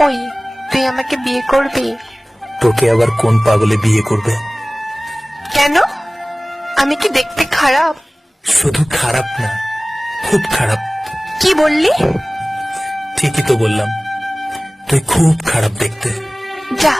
ওই তুই আমাকে বিয়ে করবি? তোকে আবার কোন পাগলে বিয়ে করবে? কেন? আমি কি দেখতে খারাপ? শুধু খারাপ না খুব খারাপ। কি বললি? ঠিকই তো বললাম তুই খুব খারাপ দেখতে। যা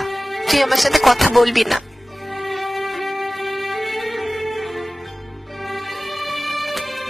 তুই আমার সাথে কথা বলবি না।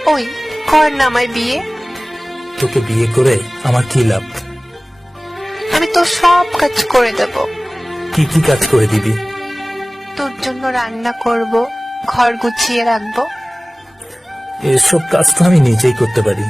ওই কর না আমায় বিয়ে। তোকে বিয়ে করে আমার কি লাভ? আমি তো সব কাজ করে দেব। কি কি কাজ করে দিবি? তোর জন্য রান্না করব ঘর গুছিয়ে রাখব। এসব কাজ তো আমি নিজেই করতে পারি।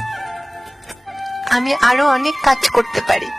আমি আরও অনেক কাজ করতে পারি।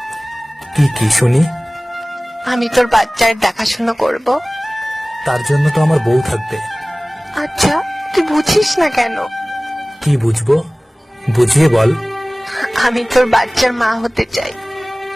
কি কি শুনি? আমি তোর বাচ্চার দেখাশোনা করব। তার জন্য তো আমার বউ থাকবে। আচ্ছা তুই বুঝিস না কেন? কি বুঝব? বুঝিয়ে বল। আমি তোর বাচ্চার মা হতে চাই।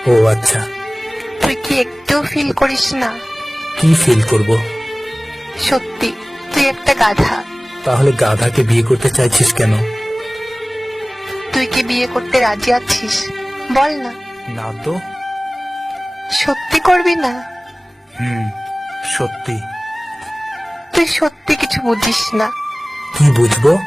ও আচ্ছা। তুই কি একটু ফিল করিস না? কি ফিল করব? সত্যি তুই একটা গাধা। তাহলে গাধাকে বিয়ে করতে চাইছিস কেন? তুই কি বিয়ে করতে রাজি আছিস? বল না। না তো। সত্যি করবি না? হুম সত্যি। তুই সত্যি কিছু বুঝিস না। কি বুঝব?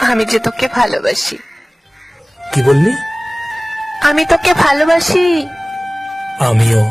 আমি যে তোকে ভালোবাসি। কি বললি? আমি তোকে ভালোবাসি। আমিও।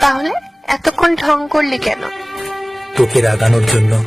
তাহলে এতক্ষণ ঢং করলি কেন? তোকে রাগানোর জন্য।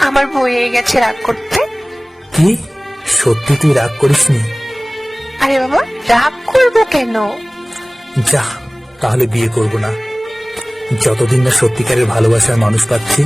আমার বইয়ে গেছে রাগ করতে। কি? সত্যি তুই রাগ করিসনি? আরে বাবা রাগ করব কেন? যা তাহলে বিয়ে করব না। যতদিন না সত্যিকারের ভালোবাসার মানুষ পাচ্ছি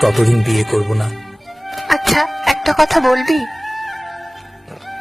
ততদিন বিয়ে করব না। আচ্ছা একটা কথা বলবি?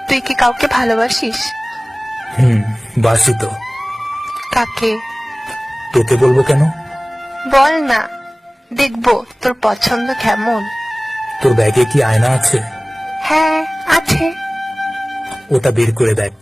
তুই কি কাউকে ভালোবাসিস? হুম বাসি তো। কাকে? তোকে বলব কেন? বল না। দেখব তোর পছন্দ কেমন। তোর ব্যাগে কি আয়না আছে? হ্যাঁ আছে। ওটা বের করে দেখ।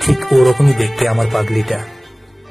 ঠিক ওরকমই দেখতে আমার পাগলিটা।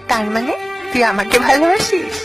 তার মানে তুই আমাকে ভালোবাসিস?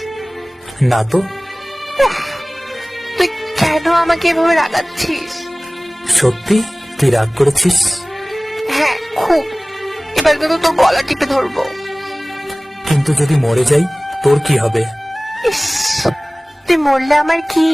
না তো। তুই কেন আমাকে এভাবে রাগাচ্ছিস? সত্যি? তুই রাগ করেছিস? হ্যাঁ খুব। এবার কিন্তু তোর গলা টিপে ধরবো। কিন্তু যদি মরে যাই তোর কি হবে? ইস তুই মরলে আমার কি?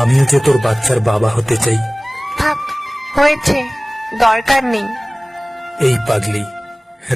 আমিও যে তোর বাচ্চার বাবা হতে চাই। থাক হয়েছে দরকার নেই। এই পাগলি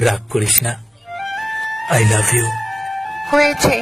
রাগ করিস না। আই লাভ ইউ হয়েছে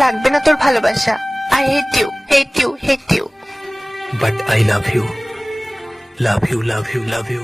লাগবে না তোর ভালোবাসা। I hate you hate you hate you but I love you love you love you love you